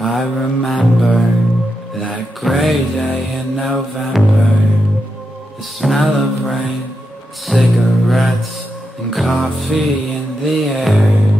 I remember that grey day in November The smell of rain, cigarettes and coffee in the air.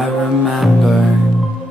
I remember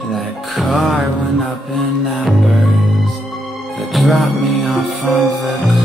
that car went up in embers That dropped me off on the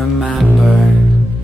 remember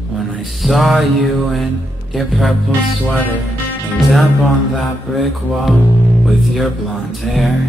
when I saw you in your purple sweater Leaned up on that brick wall with your blonde hair.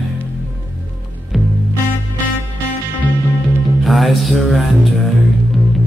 I surrendered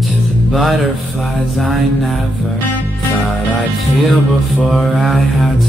to the butterflies I never thought I'd feel before I had